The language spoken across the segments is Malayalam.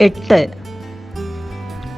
എട്ട്.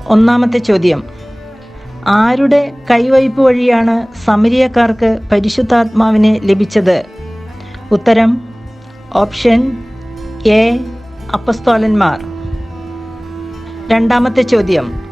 ഒന്നാമത്തെ ചോദ്യം. ആരുടെ കൈവയ്പ് വഴിയാണ് സമരിയക്കാർക്ക് പരിശുദ്ധാത്മാവിനെ ലഭിച്ചത്? ഉത്തരം ഓപ്ഷൻ എ അപ്പസ്തോലന്മാർ. രണ്ടാമത്തെ ചോദ്യം.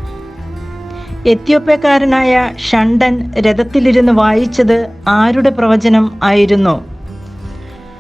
എത്യോപ്യക്കാരനായ ഷണ്ടൻ രഥത്തിലിരുന്ന് വായിച്ചത് ആരുടെ പ്രവചനം ആയിരുന്നു?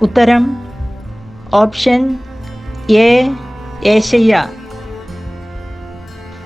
ഉത്തരം ഓപ്ഷൻ എ ഏശയ്യ.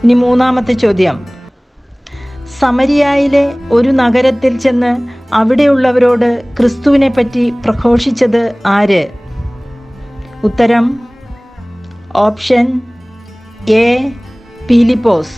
ഇനി മൂന്നാമത്തെ ചോദ്യം. സമരിയായിലെ ഒരു നഗരത്തിൽ ചെന്ന് അവിടെയുള്ളവരോട് ക്രിസ്തുവിനെ പറ്റി പ്രഘോഷിച്ചത് ആര്? ഉത്തരം ഓപ്ഷൻ എ പീലിപ്പോസ്.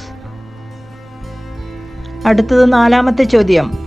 അടുത്തത് നാലാമത്തെ ചോദ്യം.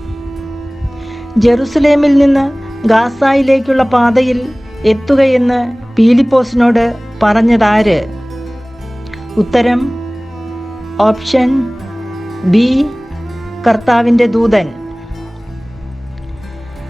ജെറുസലേമിൽ നിന്ന് ഗാസായിലേക്കുള്ള പാതയിൽ എത്തുകയെന്ന് പീലിപ്പോസിനോട് പറഞ്ഞതാര്? ഉത്തരം ഓപ്ഷൻ ബി കർത്താവിന്റെ ദൂതൻ.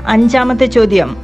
അഞ്ചാമത്തെ ചോദ്യം.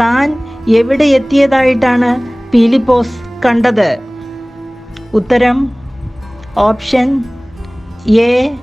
താൻ എവിടെ എത്തിയതായിട്ടാണ് പീലിപ്പോസ് കണ്ടത്? ഉത്തരം ഓപ്ഷൻ എ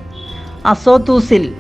അസോത്തൂസിൽ.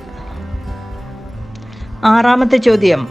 ആറാമത്തെ ചോദ്യം.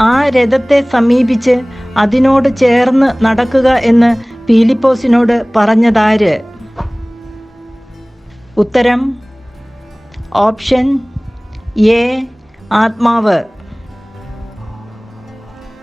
ആ രഥത്തെ സമീപിച്ച് അതിനോട് ചേർന്ന് നടക്കുക എന്ന് പീലിപ്പോസിനോട് പറഞ്ഞതാര്? ഉത്തരം ഓപ്ഷൻ എ ആത്മാവ്.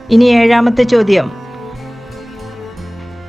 ഇനി ഏഴാമത്തെ ചോദ്യം.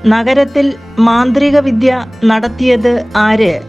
നഗരത്തിൽ മാന്ത്രിക വിദ്യ നടത്തിയത് ആര്?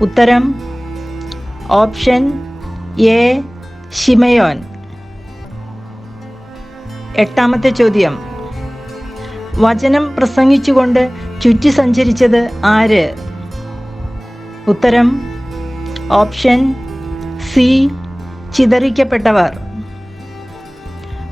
ഉത്തരം ഓപ്ഷൻ എ ഷിമയോൻ എട്ടാമത്തെ ചോദ്യം. വചനം പ്രസംഗിച്ചുകൊണ്ട് ചുറ്റി സഞ്ചരിച്ചത് ആര്? ഉത്തരം ഓപ്ഷൻ സി ചിതറിക്കപ്പെട്ടവർ.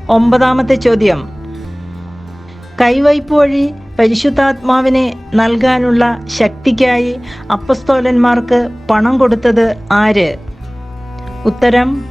ഒമ്പതാമത്തെ ചോദ്യം. കൈവയ്പ് വഴി പരിശുദ്ധാത്മാവിനെ നൽകാനുള്ള ശക്തിക്കായി അപ്പസ്തോലന്മാർക്ക് പണം കൊടുത്തത് ആര്? ഉത്തരം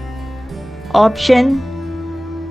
ഓപ്ഷൻ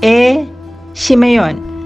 എ ഷിമയോൻ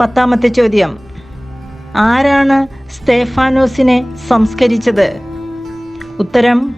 പത്താമത്തെ ചോദ്യം. ആരാണ് സ്തേഫാനോസിനെ സംസ്കരിച്ചത്? ഉത്തരം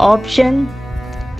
ഓപ്ഷൻ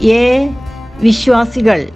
എ വിശ്വാസികൾ.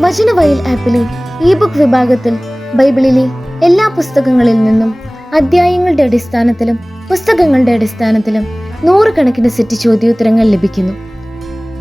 വചനവയൽ ആപ്പിലെ ഇ ബുക്ക് വിഭാഗത്തിൽ ബൈബിളിലെ എല്ലാ പുസ്തകങ്ങളിൽ നിന്നും അധ്യായങ്ങളുടെ അടിസ്ഥാനത്തിലും പുസ്തകങ്ങളുടെ അടിസ്ഥാനത്തിലും നൂറുകണക്കിന് സെറ്റ് ചോദ്യോത്തരങ്ങൾ ലഭിക്കുന്നു.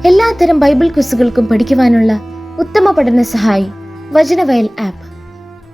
എല്ലാത്തരം ബൈബിൾ ക്വിസുകൾക്കും പഠിക്കുവാനുള്ള ഉത്തമ പഠന സഹായി വചനവയൽ ആപ്പ്.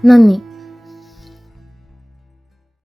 何？